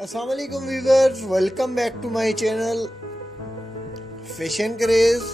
Assalamualaikum viewers, welcome back to my channel Fashion Craze.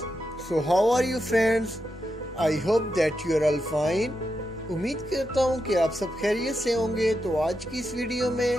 So how are you friends I hope that you are all fine. उम्मीद करता हूँ कि आप सब खैरियत से होंगे तो आज की इस वीडियो में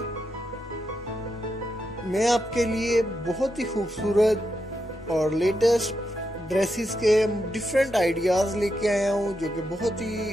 मैं आपके लिए बहुत ही खूबसूरत और लेटेस्ट ड्रेसेस के डिफरेंट आइडियाज़ लेके आया हूँ जो कि बहुत ही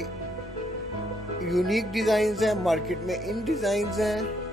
यूनिक डिज़ाइंस हैं मार्केट में इन डिज़ाइंस हैं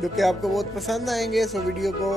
जो कि आपको बहुत पसंद आएँगे। सो वीडियो को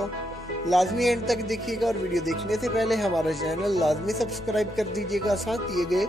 लाजमी एंड तक देखिएगा और वीडियो देखने से पहले हमारा चैनल लाजमी सब्सक्राइब कर दीजिएगा। साथ दिए गए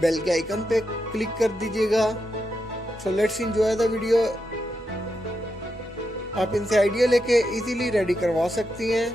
बेल के आइकन पे क्लिक कर दीजिएगा। So let's enjoy the video. आप इनसे आइडिया लेके इजीली रेडी करवा सकती हैं।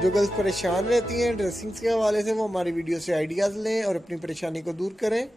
जो गर्ल्स परेशान रहती हैं ड्रेसिंग के हवाले से वो हमारी वीडियो से आइडियाज़ लें और अपनी परेशानी को दूर करें।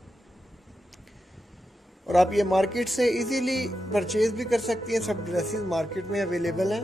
और आप ये मार्केट से इजीली परचेज भी कर सकती हैं। सब ड्रेसेस मार्केट में अवेलेबल हैं।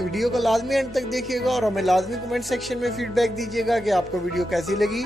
वीडियो को लाजमी एंड तक देखिएगा और हमें लाजमी कमेंट सेक्शन में फीडबैक दीजिएगा कि आपको वीडियो कैसी लगी।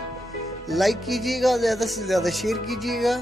लाइक कीजिएगा, ज़्यादा से ज़्यादा शेयर कीजिएगा।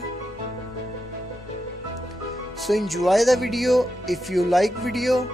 So enjoy the video if you like video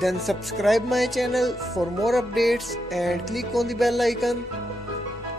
then subscribe my channel for more updates and click on the bell icon.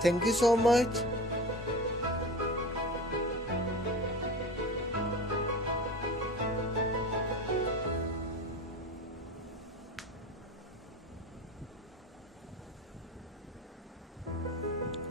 Thank you so much.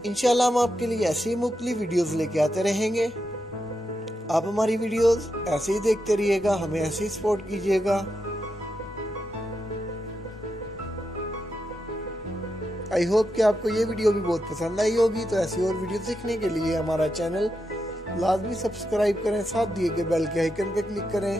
इंशाल्लाह हम आपके लिए ऐसे ही मुख्तलि वीडियोस लेके आते रहेंगे। आप हमारी वीडियोस ऐसे ही देखते रहिएगा, हमें ऐसे ही सपोर्ट कीजिएगा। आई होप कि आपको ये वीडियो भी बहुत पसंद आई होगी। तो ऐसी और वीडियो देखने के लिए हमारा चैनल लाजमी सब्सक्राइब करें, साथ दिए गए बेल के आइकन पे क्लिक करें।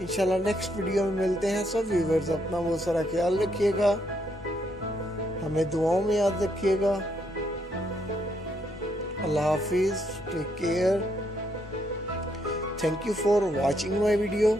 इंशाल्लाह नेक्स्ट वीडियो में मिलते हैं। सब व्यूवर्स अपना बहुत सारा ख्याल रखिएगा। हमें दुआओं में याद रखिएगा। Allah Hafiz. Take care. Thank you for watching my video.